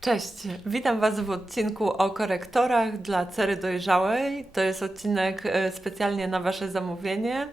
Cześć, witam Was w odcinku o korektorach dla cery dojrzałej. To jest odcinek e, specjalnie na Wasze zamówienie.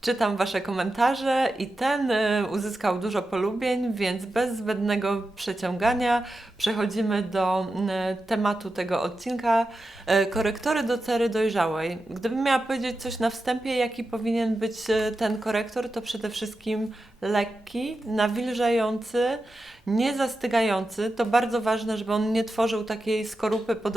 Czytam Wasze komentarze i ten e, uzyskał dużo polubień, więc bez zbędnego przeciągania przechodzimy do m, tematu tego odcinka. E, Korektory do cery dojrzałej. Gdybym miała powiedzieć coś na wstępie, jaki powinien być ten korektor, to przede wszystkim lekki, nawilżający, niezastygający. To bardzo ważne, żeby on nie tworzył takiej skorupy pod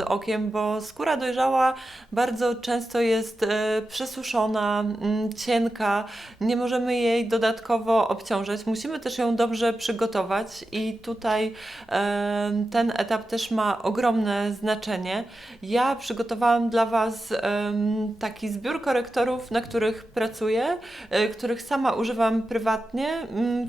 okiem, bo skóra dojrzała bardzo często jest e, przesuszona, mm, cienka, nie możemy jej dodatkowo obciążać. Musimy też ją dobrze przygotować i tutaj e, ten etap też ma ogromne znaczenie. Ja przygotowałam dla Was em, taki zbiór korektorów, na których pracuję, e, których sama używam prywatnie. Mm,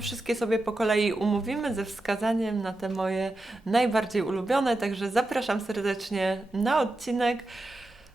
Wszystkie sobie po kolei umówimy ze wskazaniem na te moje najbardziej ulubione, także zapraszam serdecznie na odcinek.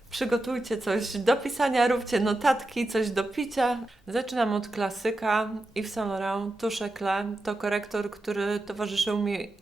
Przygotujcie coś do pisania, róbcie notatki, coś do picia. Zaczynam od klasyka Yves Saint Laurent Touche Eclat. To korektor, który towarzyszył mi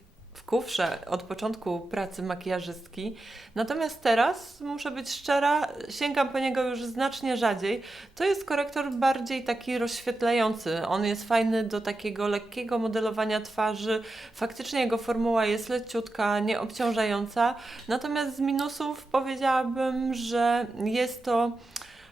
kufrze od początku pracy makijażystki. Natomiast teraz, muszę być szczera, sięgam po niego już znacznie rzadziej. To jest korektor bardziej taki rozświetlający. On jest fajny do takiego lekkiego modelowania twarzy. Faktycznie jego formuła jest leciutka, nieobciążająca. Natomiast z minusów powiedziałabym, że jest to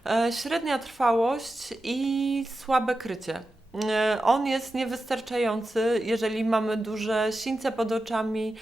e, średnia trwałość i słabe krycie. E, On jest niewystarczający, jeżeli mamy duże sińce pod oczami,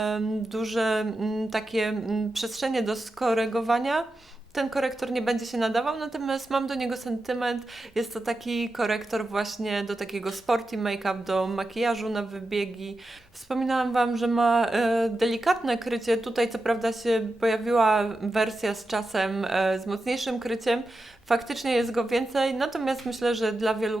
duże takie przestrzenie do skorygowania. Ten korektor nie będzie się nadawał, natomiast mam do niego sentyment. Jest to taki korektor właśnie do takiego sporty make-up, do makijażu na wybiegi. Wspominałam Wam, że ma e, delikatne krycie. Tutaj co prawda się pojawiła wersja z czasem e, z mocniejszym kryciem. Faktycznie jest go więcej, natomiast myślę, że dla wielu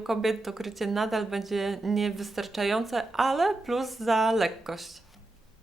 kobiet to krycie nadal będzie niewystarczające, ale plus za lekkość.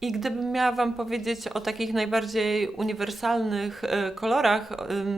I gdybym miała Wam powiedzieć o takich najbardziej uniwersalnych e, kolorach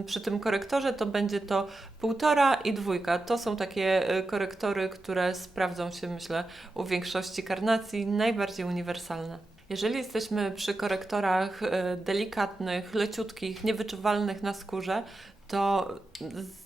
przy tym korektorze, to będzie to półtora i dwójka. To są takie e, korektory, które sprawdzą się, myślę, u większości karnacji, najbardziej uniwersalne. Jeżeli jesteśmy przy korektorach e, delikatnych, leciutkich, niewyczuwalnych na skórze, to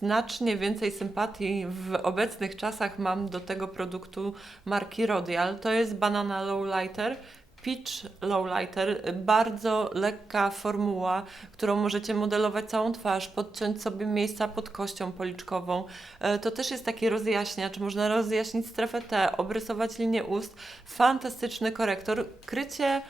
znacznie więcej sympatii w obecnych czasach mam do tego produktu marki Rodial. To jest Banana Lowlighter. Peach Lowlighter, bardzo lekka formuła, którą możecie modelować całą twarz, podciąć sobie miejsca pod kością policzkową. E, To też jest taki rozjaśniacz, można rozjaśnić strefę T, obrysować linię ust. Fantastyczny korektor. Krycie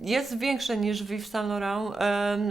jest większe niż w Yves Saint Laurent.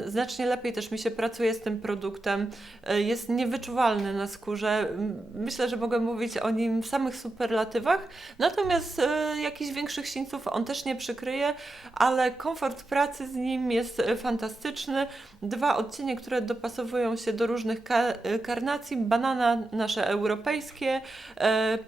Znacznie lepiej też mi się pracuje z tym produktem. E, Jest niewyczuwalny na skórze. Myślę, że mogę mówić o nim w samych superlatywach. Natomiast e, jakichś większych sińców on też nie przykryje, ale komfort pracy z nim jest fantastyczny. Dwa odcienie, które dopasowują się do różnych e, karnacji. Banana nasze europejskie,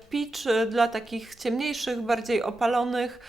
peach dla takich ciemniejszych, bardziej opalonych.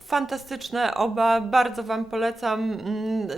Fantastyczne oba, bardzo Wam polecam. Mm,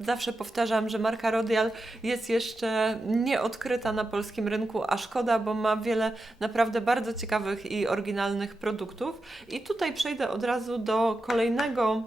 Zawsze powtarzam, że marka Rodial jest jeszcze nieodkryta na polskim rynku, a szkoda, bo ma wiele naprawdę bardzo ciekawych i oryginalnych produktów. I tutaj przejdę od razu do kolejnego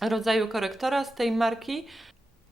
rodzaju korektora z tej marki.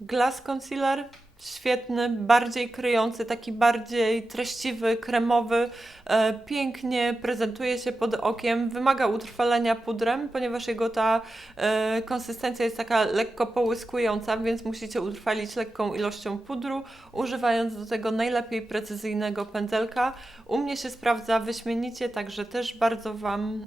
Glass Concealer. Świetny, bardziej kryjący, taki bardziej treściwy, kremowy, e, pięknie prezentuje się pod okiem, wymaga utrwalenia pudrem, ponieważ jego ta e, konsystencja jest taka lekko połyskująca, więc musicie utrwalić lekką ilością pudru, używając do tego najlepiej precyzyjnego pędzelka. U mnie się sprawdza wyśmienicie, także też bardzo Wam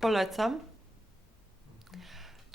polecam.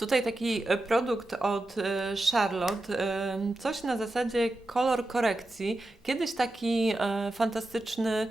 Tutaj taki e, produkt od e, Charlotte, e, coś na zasadzie kolor korekcji. Kiedyś taki fantastyczny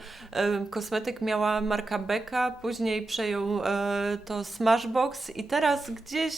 kosmetyk miała marka Becca, później przejął to Smashbox i teraz gdzieś,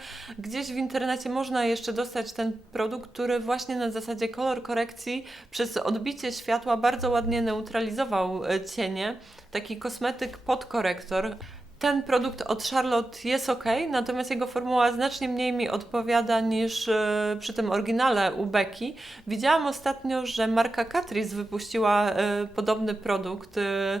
gdzieś w internecie można jeszcze dostać ten produkt, który właśnie na zasadzie kolor korekcji przez odbicie światła bardzo ładnie neutralizował cienie. Taki kosmetyk podkorektor. Ten produkt od Charlotte jest ok, natomiast jego formuła znacznie mniej mi odpowiada niż e, przy tym oryginale u Becky. Widziałam ostatnio, że marka Catrice wypuściła e, podobny produkt, e,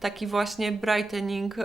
taki właśnie brightening.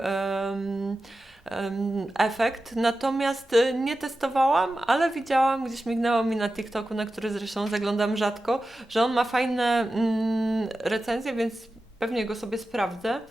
efekt. Natomiast nie testowałam, ale widziałam, gdzieś mignęło mi na TikToku, na który zresztą zaglądam rzadko, że on ma fajne mm, recenzje, więc pewnie go sobie sprawdzę.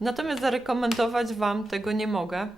Natomiast zarekomendować Wam tego nie mogę.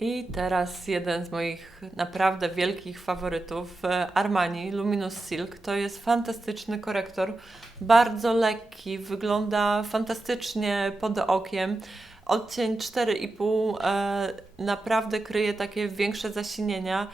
I teraz jeden z moich naprawdę wielkich faworytów, e, Armani Luminous Silk. To jest fantastyczny korektor, bardzo lekki, wygląda fantastycznie pod okiem. Odcień 4,5 e, naprawdę kryje takie większe zasinienia.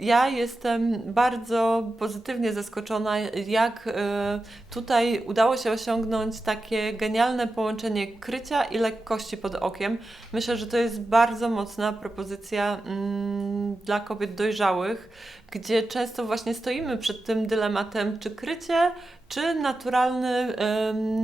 Ja jestem bardzo pozytywnie zaskoczona, jak e, tutaj udało się osiągnąć takie genialne połączenie krycia i lekkości pod okiem. Myślę, że to jest bardzo mocna propozycja mm, dla kobiet dojrzałych, gdzie często właśnie stoimy przed tym dylematem, czy krycie, czy naturalny,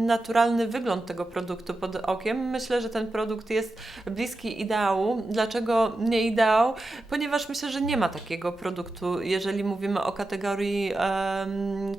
naturalny wygląd tego produktu pod okiem. Myślę, że ten produkt jest bliski ideału. Dlaczego nie ideał? Ponieważ myślę, że nie ma takiego produktu, jeżeli mówimy o kategorii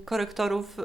korektorów.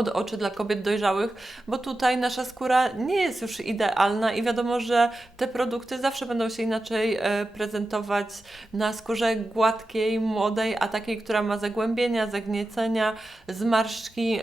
Pod oczy dla kobiet dojrzałych, bo tutaj nasza skóra nie jest już idealna i wiadomo, że te produkty zawsze będą się inaczej e, prezentować na skórze gładkiej, młodej, a takiej, która ma zagłębienia, zagniecenia, zmarszczki.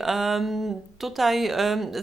Tutaj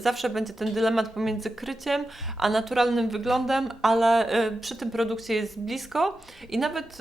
zawsze będzie ten dylemat pomiędzy kryciem a naturalnym wyglądem, ale e, przy tym produkcie jest blisko i nawet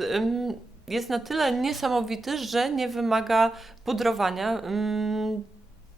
jest na tyle niesamowity, że nie wymaga pudrowania.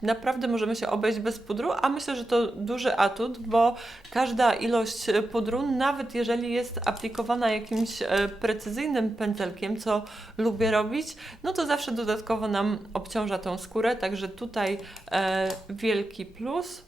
Naprawdę możemy się obejść bez pudru, a myślę, że to duży atut, bo każda ilość e, pudru, nawet jeżeli jest aplikowana jakimś e, precyzyjnym pędzelkiem, co lubię robić, no to zawsze dodatkowo nam obciąża tą skórę, także tutaj e, wielki plus.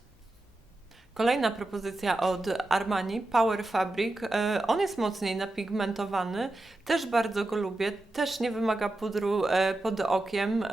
Kolejna propozycja od Armani, Power Fabric. E, On jest mocniej napigmentowany, też bardzo go lubię, też nie wymaga pudru pod okiem,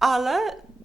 ale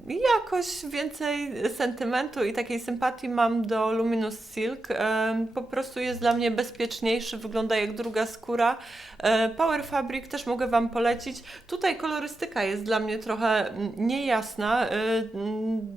jakoś więcej sentymentu i takiej sympatii mam do Luminous Silk. E, Po prostu jest dla mnie bezpieczniejszy, wygląda jak druga skóra. E, Power Fabric też mogę Wam polecić. Tutaj kolorystyka jest dla mnie trochę niejasna. E,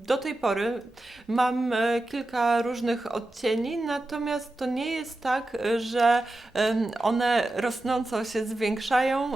Do tej pory mam kilka różnych odcieni, natomiast to nie jest tak, że one rosnąco się zwiększają.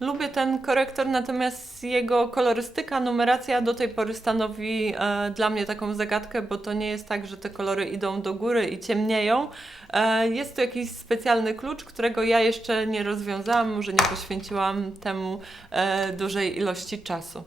Lubię ten korektor, natomiast jego kolorystyka, numeracja do tej pory stanowi e, dla mnie taką zagadkę, bo to nie jest tak, że te kolory idą do góry i ciemnieją. E, jest to jakiś specjalny klucz, którego ja jeszcze nie rozwiązałam, może nie poświęciłam temu e, dużej ilości czasu.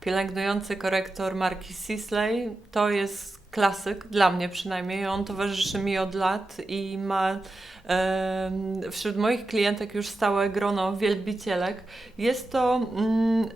Pielęgnujący korektor marki Sisley to jest klasyk, dla mnie przynajmniej. On towarzyszy mi od lat i ma em, wśród moich klientek już stałe grono wielbicielek. Jest to mm,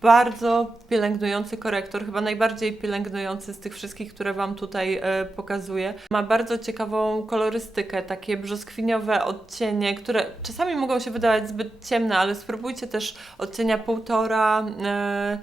bardzo pielęgnujący korektor, chyba najbardziej pielęgnujący z tych wszystkich, które Wam tutaj e, pokazuję. Ma bardzo ciekawą kolorystykę, takie brzoskwiniowe odcienie, które czasami mogą się wydawać zbyt ciemne, ale spróbujcie też odcienia półtora e,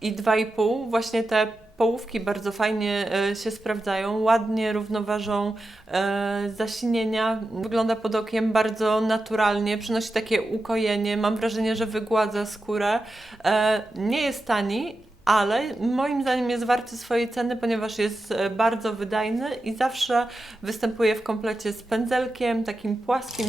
i dwa i pół. Właśnie te połówki bardzo fajnie e, się sprawdzają, ładnie równoważą e, zasinienia. Wygląda pod okiem bardzo naturalnie, przynosi takie ukojenie. Mam wrażenie, że wygładza skórę. E, nie jest tani, ale moim zdaniem jest warty swojej ceny, ponieważ jest bardzo wydajny i zawsze występuje w komplecie z pędzelkiem, takim płaskim,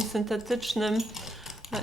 syntetycznym.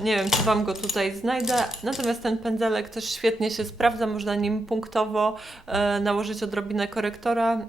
Nie wiem, czy Wam go tutaj znajdę. Natomiast ten pędzelek też świetnie się sprawdza. Można nim punktowo e, nałożyć odrobinę korektora.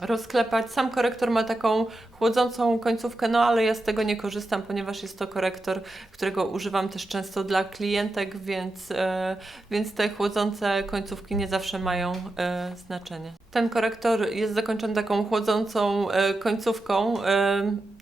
Rozklepać. Sam korektor ma taką chłodzącą końcówkę, no ale ja z tego nie korzystam, ponieważ jest to korektor, którego używam też często dla klientek, więc, e, więc te chłodzące końcówki nie zawsze mają e, znaczenie. Ten korektor jest zakończony taką chłodzącą e, końcówką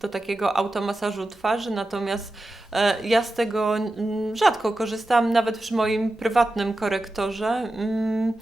do takiego automasażu twarzy, natomiast ja z tego mm, rzadko korzystam, nawet przy moim prywatnym korektorze. Mm,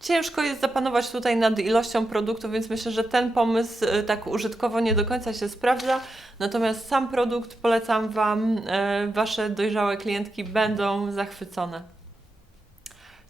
Ciężko jest zapanować tutaj nad ilością produktów, więc myślę, że ten pomysł e, tak użytkowo nie do końca się sprawdza. Natomiast sam produkt polecam Wam, e, Wasze dojrzałe klientki będą zachwycone.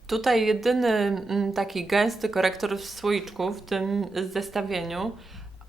Tutaj jedyny mm, taki gęsty korektor w słoiczku w tym zestawieniu.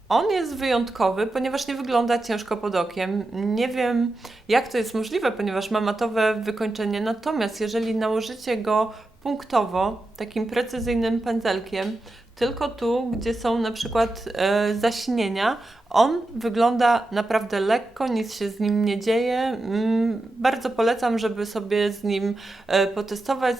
On jest wyjątkowy, ponieważ nie wygląda ciężko pod okiem. Nie wiem, jak to jest możliwe, ponieważ ma matowe wykończenie. Natomiast jeżeli nałożycie go punktowo, takim precyzyjnym pędzelkiem, tylko tu, gdzie są na przykład e, zaśnienia, on wygląda naprawdę lekko, nic się z nim nie dzieje. Mm, Bardzo polecam, żeby sobie z nim e, potestować,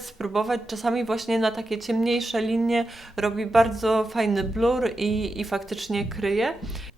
spróbować. Czasami właśnie na takie ciemniejsze linie robi bardzo fajny blur i, i faktycznie kryje.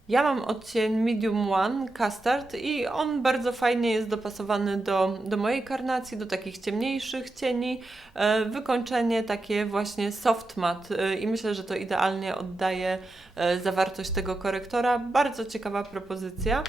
Ja mam odcień Medium One Custard i on bardzo fajnie jest dopasowany do, do mojej karnacji, do takich ciemniejszych cieni. E, wykończenie takie właśnie soft matte e, i myślę, że to idealnie oddaje e, zawartość tego korektora. Bardzo ciekawa propozycja.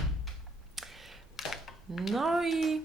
No i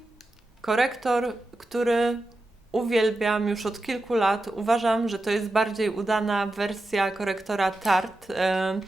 korektor, który uwielbiam już od kilku lat. Uważam, że to jest bardziej udana wersja korektora Tarte.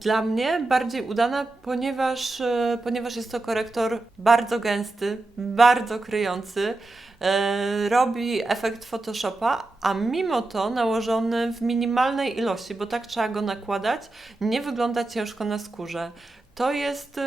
Dla mnie bardziej udana, ponieważ, e, ponieważ jest to korektor bardzo gęsty, bardzo kryjący, e, robi efekt Photoshopa, a mimo to nałożony w minimalnej ilości, bo tak trzeba go nakładać, nie wygląda ciężko na skórze. To jest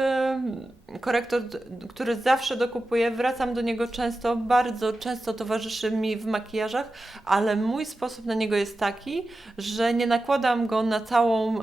korektor, który zawsze dokupuję, wracam do niego często, bardzo często towarzyszy mi w makijażach, ale mój sposób na niego jest taki, że nie nakładam go na całą,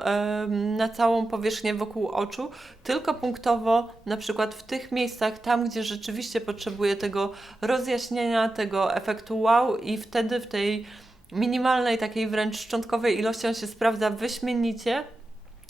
na całą powierzchnię wokół oczu, tylko punktowo, na przykład w tych miejscach, tam gdzie rzeczywiście potrzebuję tego rozjaśnienia, tego efektu wow i wtedy w tej minimalnej, takiej wręcz szczątkowej ilości on się sprawdza wyśmienicie.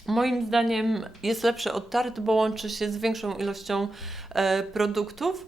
Moim zdaniem jest lepszy od Tarte, bo łączy się z większą ilością e, produktów.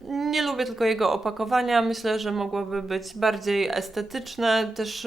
Nie lubię tylko jego opakowania. Myślę, że mogłoby być bardziej estetyczne. Też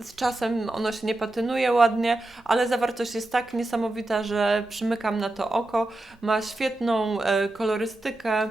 z czasem ono się nie patynuje ładnie, ale zawartość jest tak niesamowita, że przymykam na to oko. Ma świetną e, kolorystykę.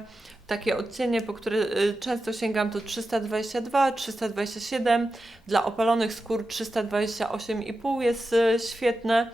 Takie odcienie, po które y, często sięgam, to 322, 327. Dla opalonych skór 328,5 jest y, świetne.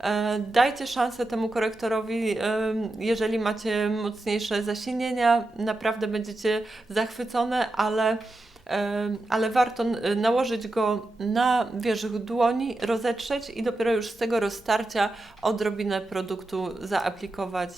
E, Dajcie szansę temu korektorowi, em, jeżeli macie mocniejsze zasinienia, naprawdę będziecie zachwycone, ale, em, ale warto nałożyć go na wierzch dłoni, rozetrzeć i dopiero już z tego roztarcia odrobinę produktu zaaplikować.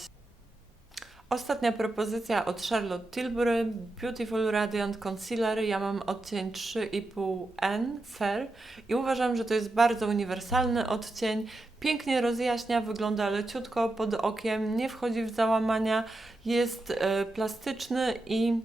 Ostatnia propozycja od Charlotte Tilbury, Beautiful Radiant Concealer. Ja mam odcień 3,5N Fair i uważam, że to jest bardzo uniwersalny odcień. Pięknie rozjaśnia, wygląda leciutko pod okiem, nie wchodzi w załamania, jest e, plastyczny i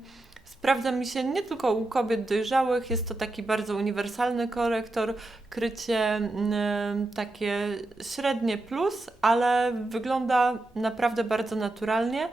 sprawdza mi się nie tylko u kobiet dojrzałych. Jest to taki bardzo uniwersalny korektor, krycie mm, takie średnie plus, ale wygląda naprawdę bardzo naturalnie.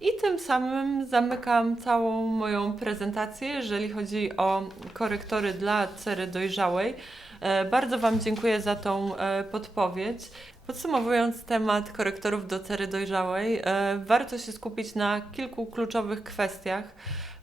I tym samym zamykam całą moją prezentację, jeżeli chodzi o korektory dla cery dojrzałej. E, Bardzo Wam dziękuję za tą e, podpowiedź. Podsumowując temat korektorów do cery dojrzałej, e, warto się skupić na kilku kluczowych kwestiach.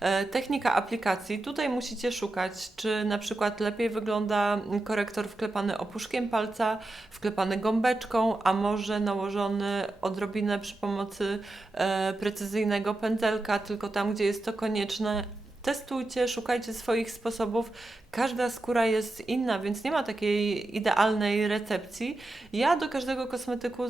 E, Technika aplikacji. Tutaj musicie szukać, czy na przykład lepiej wygląda korektor wklepany opuszkiem palca, wklepany gąbeczką, a może nałożony odrobinę przy pomocy e, precyzyjnego pędzelka, tylko tam, gdzie jest to konieczne. Testujcie, szukajcie swoich sposobów. Każda skóra jest inna, więc nie ma takiej idealnej recepcji. Ja do każdego kosmetyku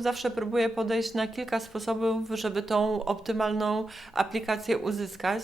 zawsze próbuję podejść na kilka sposobów, żeby tą optymalną aplikację uzyskać.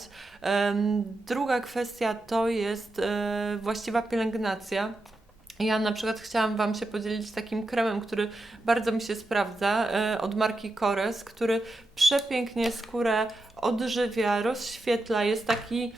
Druga kwestia to jest e, właściwa pielęgnacja. Ja na przykład chciałam Wam się podzielić takim kremem, który bardzo mi się sprawdza, e, od marki Kores, który przepięknie skórę odżywia, rozświetla, jest taki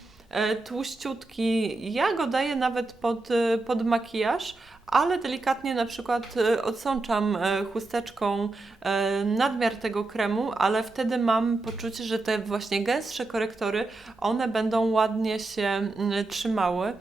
tłuściutki. Ja go daję nawet pod, e, pod makijaż, ale delikatnie na przykład e, odsączam e, chusteczką e, nadmiar tego kremu, ale wtedy mam poczucie, że te właśnie gęstsze korektory, one będą ładnie się mm, trzymały.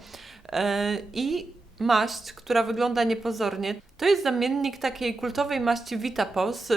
E, I maść, która wygląda niepozornie. To jest zamiennik takiej kultowej maści Vitapos, y,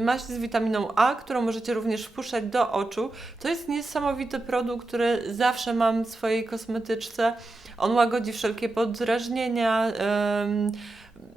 maść z witaminą A, którą możecie również wpuszczać do oczu. To jest niesamowity produkt, który zawsze mam w swojej kosmetyczce. On łagodzi wszelkie podrażnienia,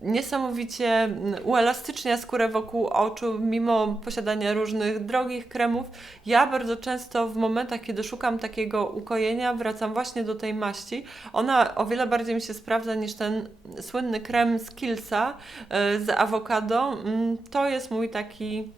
niesamowicie uelastycznia skórę wokół oczu, mimo posiadania różnych drogich kremów. Ja bardzo często w momentach, kiedy szukam takiego ukojenia, wracam właśnie do tej maści. Ona o wiele bardziej mi się sprawdza niż ten słynny krem z Killsa e, z awokado. Mm, To jest mój taki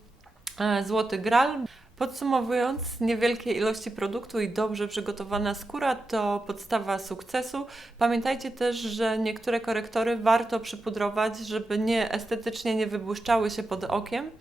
e, złoty gral. Podsumowując, niewielkie ilości produktu i dobrze przygotowana skóra to podstawa sukcesu. Pamiętajcie też, że niektóre korektory warto przypudrować, żeby nie estetycznie nie wybłyszczały się pod okiem.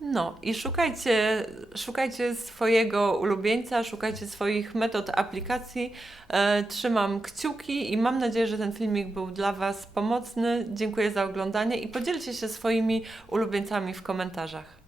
No i szukajcie, szukajcie swojego ulubieńca, szukajcie swoich metod aplikacji. E, trzymam kciuki i mam nadzieję, że ten filmik był dla Was pomocny. Dziękuję za oglądanie i podzielcie się swoimi ulubieńcami w komentarzach.